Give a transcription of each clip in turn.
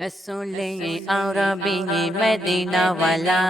রসুলে আরবি মদিনা ওয়ালা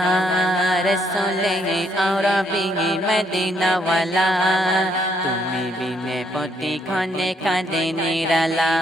রসুলে আরবি মদিনা ওয়ালা তুমি বিনে পতি খনে কাঁদে নিরালা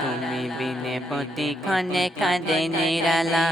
তুমি বিনে পতি খনে কাঁদে নিরালা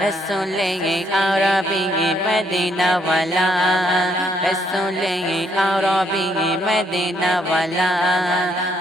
রসুলে আরবি মদিনা ওয়ালা রসুলে আরবি মদিনা ওয়ালা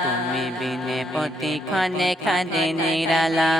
তুমি বিনে পতি খনে কাঁদে নিরালা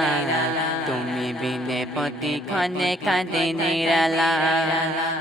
তুমি বিনে পতি খনে কাঁদে নিরালা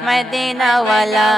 মদিনাওয়ালা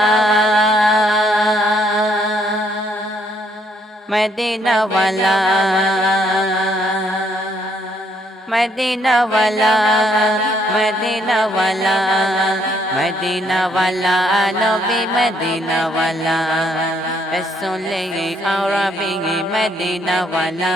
মদিনাওয়ালা মদিনাওয়ালা মদিনাওয়ালা মদিনাওয়ালা নবী মদিনাওয়ালা রসুলে আরবি মদিনাওয়ালা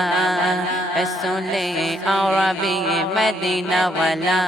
রসুলে আরবি মদিনাওয়ালা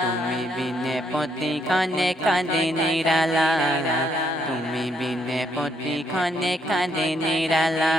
তুমি বিনে পতি খানে কাঁদে নিরালা বিনে পতি খানে কাঁদে নিরালা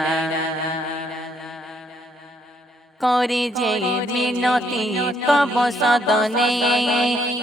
করি যে মিনতি কব সদনে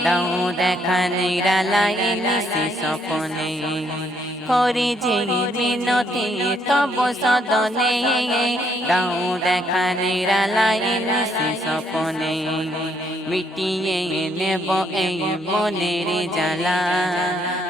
দাও দেখা নিরালাই নিশি সপনে করি যে মিনতি তব সদনে দাও দেখা নিরালাই নিশি সপনে মিটিয়ে নেব এই মনের জ্বালা।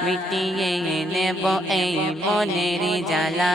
মিটিয়ে নেব এই মনের জ্বালা।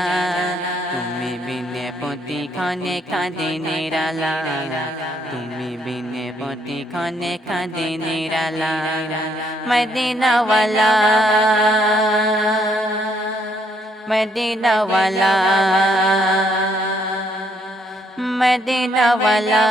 তুমি বিনে খনে কাঁদে নিরালা তুমি বিনে খনে কাঁদে নিরালা মদিনাওয়ালা। মদিনাওয়ালা। মদিনাওয়ালা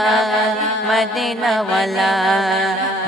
মদিনাওয়ালা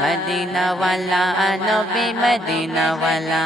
মদিনাওয়ালা নবী মদিনাওয়ালা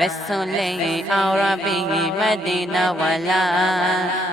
রসুলে আরবি মদিনাওয়ালা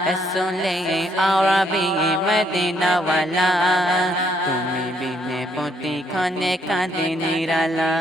রসুলে আরবি মদিনাওয়ালা তুমি বিনে খনে কাঁদে নিরালা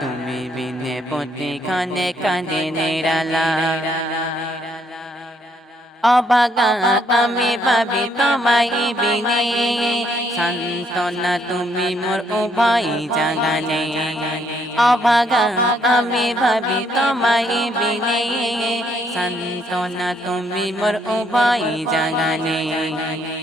তুমি বিনে পতি খনে কাঁদে নিরালা অবাগা আমি ভাবি তোমায় বিনে। সান্তনা তুমি মোর উভয় জাগানে। অবাগা আমি ভাবি তোমায় বিনে। সান্তনা তুমি মোর উভয় জাগানে।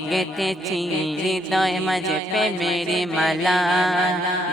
গেতেছি হৃদয় মাঝে প্রেমের মালা।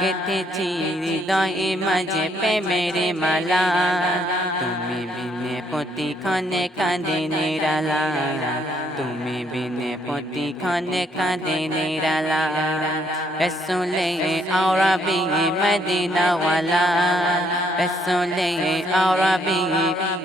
গেতেছি হৃদয় মাঝে প্রেমের মালা। তুমি পতি খনে কাঁদে নিরালা তুমি বিনে পতি খনে কাঁদে নিরালা রসুলে আরবি মদিনাওয়ালা রসুলে আরবি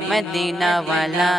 মদিনাওয়ালা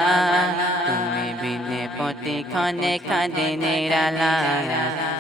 তুমি বিনে পতি খনে কাঁদে নিরালা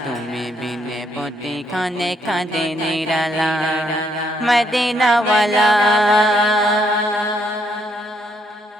তুমি বিনে পতি খনে কাঁদে নিরালা মদিনাওয়ালা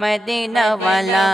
মদিনাওয়ালা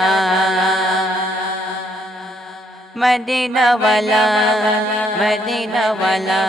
মদিনাওয়ালা মদিনাওয়ালা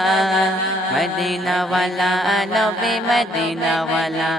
মদিনাওয়ালা নবী মদিনাওয়ালা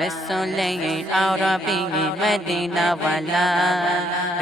রসুলে আরবি মদিনাওয়ালা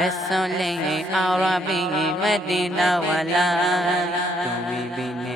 রসুলে আরবি মদিনাওয়ালা তুমি বিনে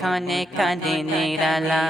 খানে কাঁদে নিরালা।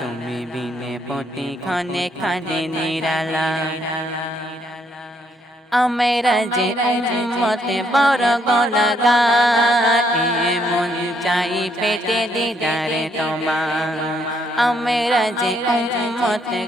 তুমি বিনে পতি খানে কাঁদে নিরালা। আমরা যে উম্মতে বড় গলাগার মন চাই পেটে দিদারে তোমার। আমরা যে উম্মতে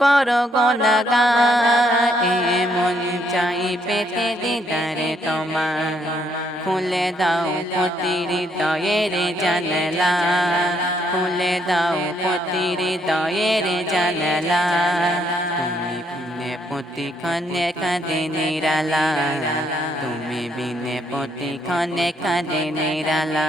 বড় গলাগার মন চাই পেটে দিদারে তোমার। খুলে দাও পতির দয়ের জানলা, খুলে দাও পতির দয়ের জানলা। তুমি বিনে পতি খনে কাঁদে নিরালা, তুমি বিনে পতি খনে কাঁদে নিরালা।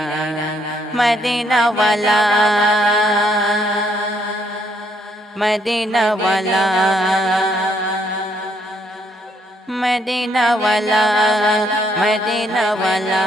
মদিনাওয়ালা। মদিনাওয়ালা মদিনাওয়ালা মদিনাওয়ালা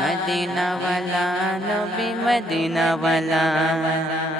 মদিনাওয়ালা নবী মদিনাওয়ালা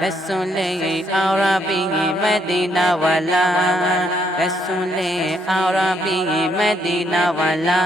রসুলে আরবি মদিনাওয়ালা রসুলে আরবি মদিনাওয়ালা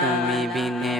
তুমি বিনে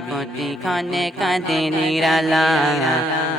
ক্ষণে কাঁদে নিরালা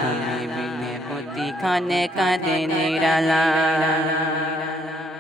তুমি বিনে প্রতি ক্ষণে কাঁদে নিরালা